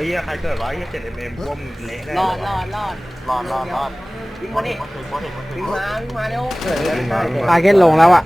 ยเหี้ยใครเกิดวะเหี้ยเจ็ดเอ็มเอ็มร่วมเละแน่รอดรอดรอดรอดรอดรอดวิ่งมาดิมาถึงมาถึงมาถึวิ่งงมาวิ่งมาเร็วเกิดเลยมาตาเก็ตลงแล้วอะ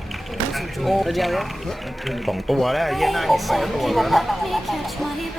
โอ้เดียวเดียวสองตัวแล้วไอ้เหี้ยหน้าหินสองตัวแล้ว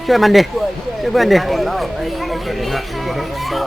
ช่วยมันดิช่วยเพื่อนดิ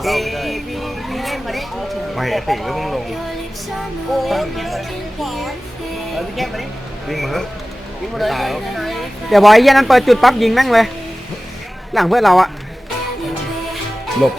พี่พี่พี่เล่นมาดิไม่ไอ้สี่ก็เพิ่งลงโอ้ยเออพี่แก้มมาดิวิ่งมาเถอะวิ่งมาเลยเดี๋ยวบอยไอ้เหี้ยนั้นเปิดจุดปั๊บยิงแม่งเลย หลังเพื่อนเราอะหลบ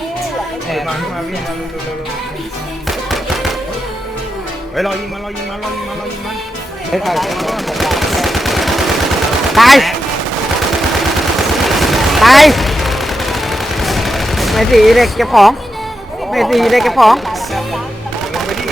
เฮ้ยมาขึ้นมาวิ่งมาเร็วเร็วเร็วเร็วเฮ้ยรอยิงมันรอยิงมันรอยิงมันรอยิงมันเฮ้ยใครตาย ตาย ไม่สีเด็กเก็บของ ไม่สีเด็กเก็บของลงไปดิ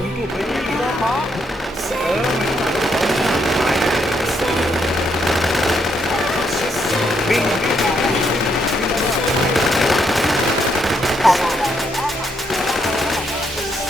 มึงจุดไปดิเออ วิ่งวิ่ง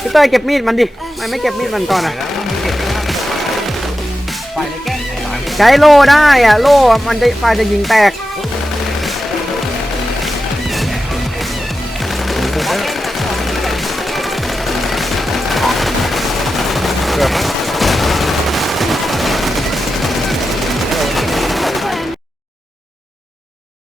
พี่เต้ยเก็บมีดมันดิทำไมันไม่เก็บมีดมันก่อนอะแล้วมึงเก็บข้างไปเลยแก้มใช้โล่ได้อะ โล่มันจะไฟจะยิงแตกเกื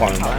ก่อนมา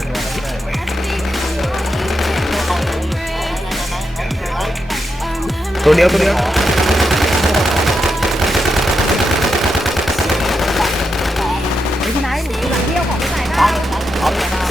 ตัวเดียวตัวเดียว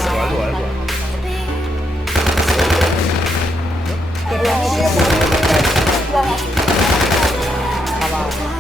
สวยสวยสวย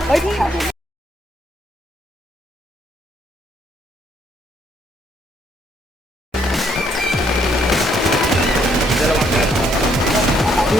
เฮ้ยพี่มึงโค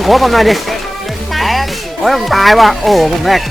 อ้ผมหน่อยดิโอ้ยผมตายว่ะโอ้ผมแรก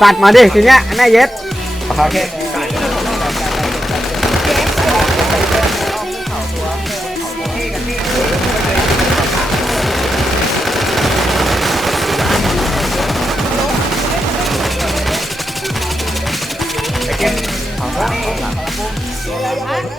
สัตว์มาดิทีเนี้ยแม่เย็ดคาเก้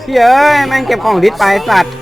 พี่เอ้ยแม่งเก็บของดิสไปสัตว์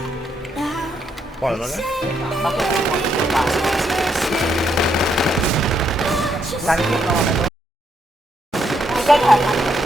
ปล่อยมันนะ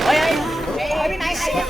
เฮ้ยเฮ้ยเฮ้ยพี่ไหนใครเนี่ย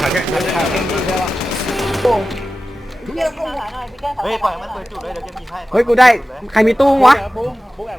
คาเก้นคาเก้นคาเก้นพี่เล่นเข้าหาหน่อยพี่แก้มเฮ้ยปล่อยมันเปิดจุดเลยเดี๋ยวเกมยิงให้เฮ้ยกูได้ใครมีตู้วะ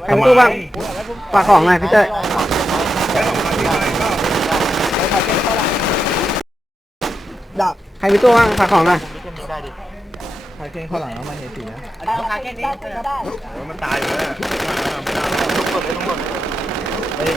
ใครมีตู้บ้างฝากของหน่อยพี่เต้ย แล้วของคาเก้นอะไรก็ ใครมีตู้บ้างฝากของหน่อยเกมยิงได้ดิอันนี้ขาแค่นี้ได้โอ้ยมันตายอยู่แล้วลุกกดเลยลุกกดเลย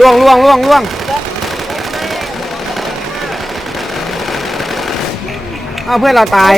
ล่วงล่วงล่วงล่วงเอาเพื่อนเราตาย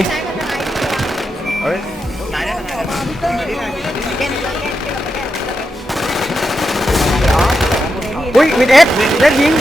เฮ้ยไหนได้ไหนได้มาที่ไหน อุ้ ยมิดเอสเล็ดยิง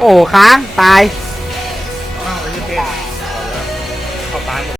โอ้ค้าง ตาย